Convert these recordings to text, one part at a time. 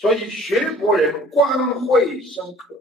所以学佛人观慧深刻，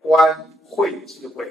观慧智慧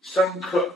深刻，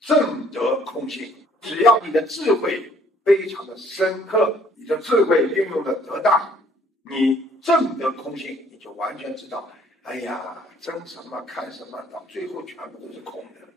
正得空性。只要你的智慧非常的深刻，你的智慧运用的得当，你正得空性，你就完全知道，哎呀，争什么看什么，到最后全部都是空的。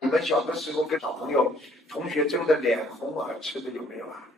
你们小的时候跟小朋友、同学争得脸红耳赤的有没有啊？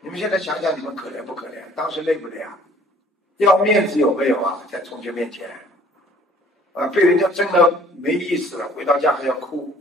你们现在想想，你们可怜不可怜？当时累不累啊？要面子有没有啊？在同学面前，啊，被人家争得没意思了，回到家还要哭。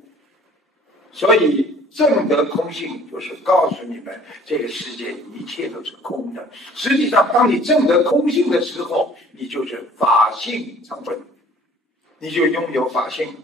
所以正得空性就是告诉你们，这个世界一切都是空的。实际上，当你正得空性的时候，你就是法性成分，你就拥有法性。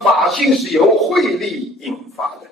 法性是由慧力引发的，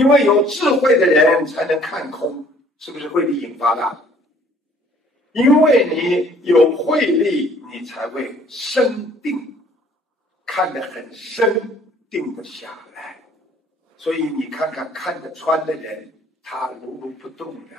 因为有智慧的人才能看空，是不是慧力引发的？因为你有慧力，你才会深定，看得很深，定得下来。所以你看看看得穿的人，他如如不动的，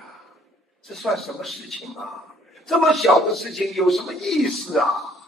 这算什么事情啊？这么小的事情有什么意思啊？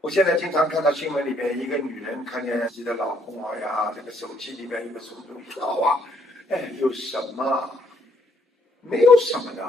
我现在经常看到新闻里边，一个女人看见自己的老公，哎呀，这个手机里边有个什么东西啊？哎，有什么？没有什么的，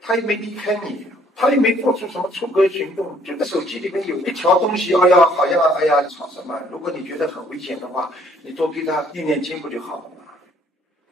他也没离开你，他也没做出什么出格行动。这个手机里面有一条东西，哎呀，好像哎呀，吵什么？如果你觉得很危险的话，你多给他念念经不就好了吗？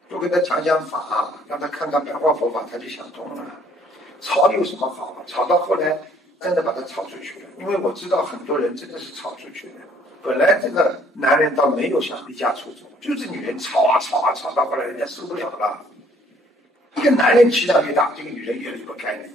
多给他讲讲法，让他看看白话佛法，他就想通了。吵有什么好？吵到后来。真的把他吵出去了，因为我知道很多人真的是吵出去的。本来这个男人倒没有想离家出走，就是女人吵啊吵啊吵到后来人家受不了了。一个男人气量越大，这个女人越离不开你；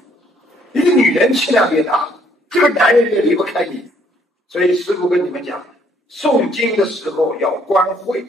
一个女人气量越大，这个男人越离不开你。所以师傅跟你们讲，诵经的时候要观慧，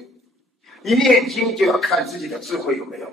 一念经就要看自己的智慧有没有。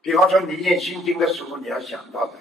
比方说你念心经的时候，你要想到的。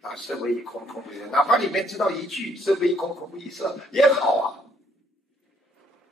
啊，色为一空，空的人。哪怕里面知道一句色为一空，空不异色也好啊。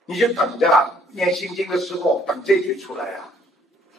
你就等着啊念心经的时候，等这句出来啊，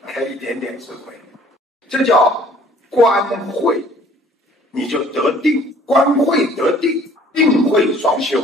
开一点点智慧，这叫观慧，你就得定。观慧得定，定慧双修。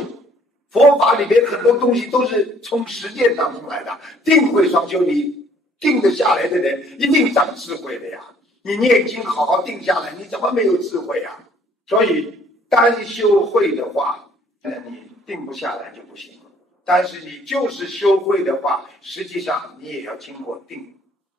佛法里面很多东西都是从实践当中来的，定慧双修。你定得下来的人，一定长智慧的呀。你念经好好定下来，你怎么没有智慧啊？所以单修慧的话，那你定不下来就不行。但是你就是修慧的话，实际上你也要经过定。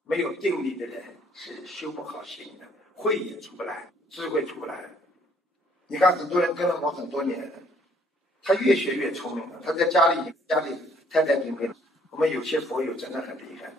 没有定力的人是修不好心的，慧也出不来，智慧出不来。你看很多人跟了我很多年，他越学越聪明了。他在家里家里太太平平。我们有些佛友真的很厉害，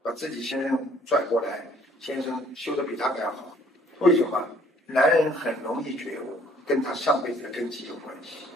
把自己先生拽过来。先生修的比他还要好，为什么？男人很容易觉悟，跟他上辈子的根基有关系。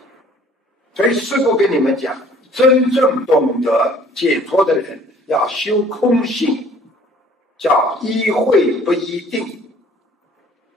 所以师父跟你们讲，真正懂得解脱的人要修空性，叫依慧不依定，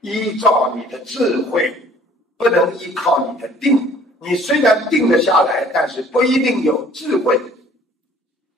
依照你的智慧，不能依靠你的定。你虽然定得下来，但是不一定有智慧。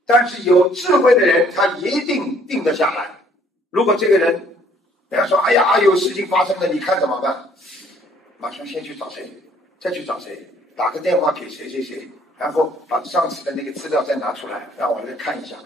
但是有智慧的人，他一定定得下来。如果这个人，人家说：“哎呀，有事情发生了，你看怎么办？”马上先去找谁，再去找谁，打个电话给谁谁谁，然后把上次的那个资料再拿出来，让我来看一下。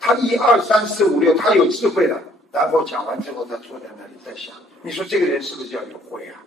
他一二三四五六，他有智慧的。然后讲完之后，他坐在那里在想：你说这个人是不是要有慧啊？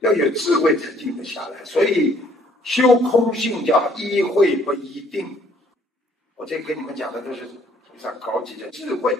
要有智慧才静得下来。所以修空性叫一慧不一定。我这跟你们讲的都是非常高级的智慧。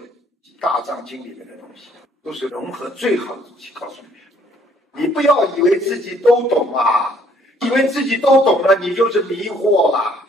大藏经里面的东西都是融合最好的东西，告诉你，你不要以为自己都懂啊，以为自己都懂了，你就是迷惑了。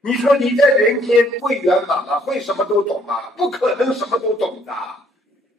你说你在人间会圆满吗？会什么都懂吗？不可能什么都懂的。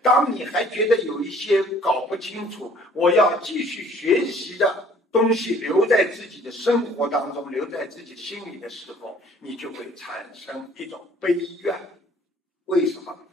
当你还觉得有一些搞不清楚，我要继续学习的东西留在自己的生活当中，留在自己心里的时候，你就会产生一种悲怨。为什么？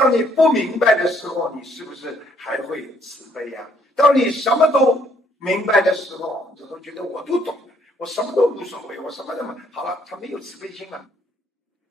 当你不明白的时候，你是不是还会慈悲呀？当你什么都明白的时候，你都觉得我都懂了，我什么都无所谓，我什么那么好了，他没有慈悲心了。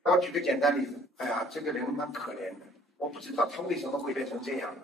我举个简单例子，哎呀，这个人蛮可怜的，我不知道他为什么会变成这样的。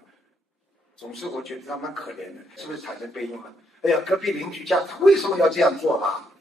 总是我觉得他蛮可怜的，是不是产生悲忧了？哎呀，隔壁邻居家他为什么要这样做啊？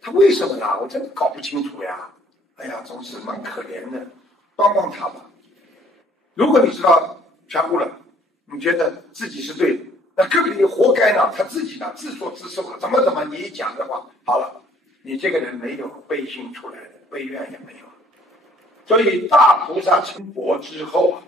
他为什么呢？我真的搞不清楚呀！哎呀，总是蛮可怜的，帮帮他吧。如果你知道全部了，你觉得自己是对的，那隔壁邻居活该呢？他自己呢自作自受了，怎么怎么？你讲的话，好了，你这个人没有悲心出来的，悲怨也没有。所以大菩萨成佛之后啊，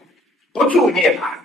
不住涅槃，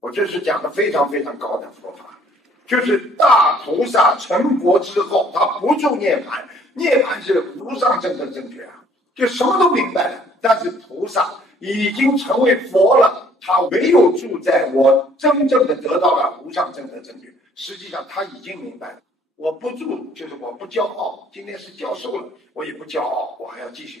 我这是讲的非常非常高的佛法。就是大菩萨成佛之后，他不住涅槃，涅槃是无上正等正觉啊，就什么都明白了。但是菩萨已经成为佛了，他没有住在我真正的得到了无上正等正觉。实际上他已经明白了，我不住就是我不骄傲。今天是教授了，我也不骄傲，我还要继续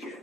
学。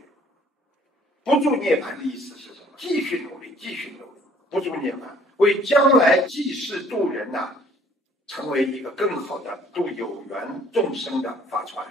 不住涅槃的意思是什么？继续努力，继续努力，不住涅槃，为将来济世度人呐。成为一个更好的度有缘众生的法船，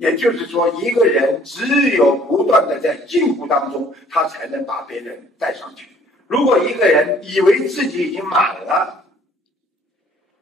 也就是说，一个人只有不断的在进步当中，他才能把别人带上去。如果一个人以为自己已经满了，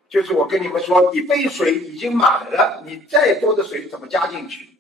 就是我跟你们说，一杯水已经满了，你再多的水怎么加进去？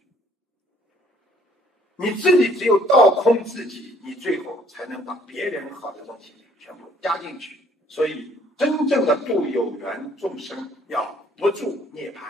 你自己只有倒空自己，你最后才能把别人好的东西全部加进去。所以。真正的度有缘众生，要不住涅槃，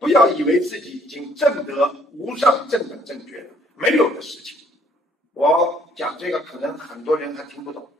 不要以为自己已经证得无上正等正觉了，没有的事情。我讲这个，可能很多人还听不懂。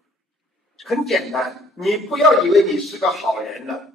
很简单，你不要以为你是个好人了，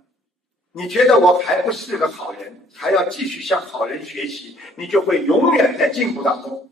你觉得我还不是个好人，还要继续向好人学习，你就会永远在进步当中。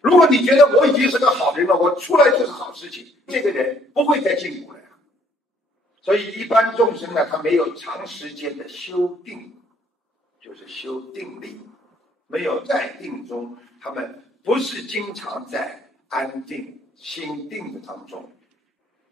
如果你觉得我已经是个好人了，我出来就是好事情，这个人不会再进步了。所以，一般众生呢，他没有长时间的修定，就是修定力，没有在定中，他们不是经常在安定心定的当中。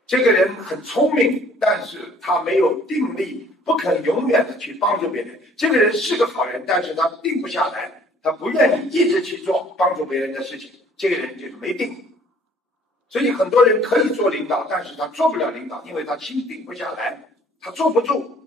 这个人很聪明，但是他没有定力，不肯永远的去帮助别人。这个人是个好人，但是他定不下来，他不愿意一直去做帮助别人的事情。这个人就是没定。所以很多人可以做领导，但是他做不了领导，因为他心定不下来，他坐不住。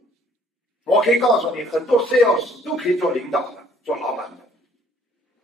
我可以告诉你，很多 sales 都可以做领导的，做老板的，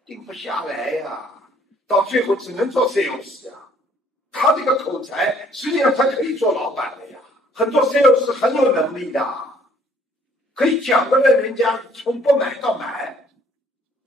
定不下来呀，到最后只能做 sales 呀。他这个口才，实际上他可以做老板的呀。很多 sales 很有能力的，可以讲得来人家从不买到买，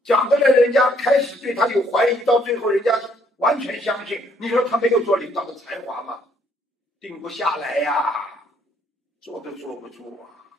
讲得来人家开始对他有怀疑，到最后人家。完全相信，你说他没有做领导的才华吗？定不下来呀，坐都坐不住啊。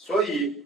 所以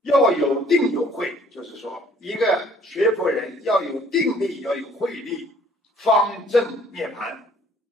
要有定有慧，就是说，一个学佛人要有定力，要有慧力，方正涅槃，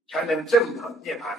才能正得涅槃。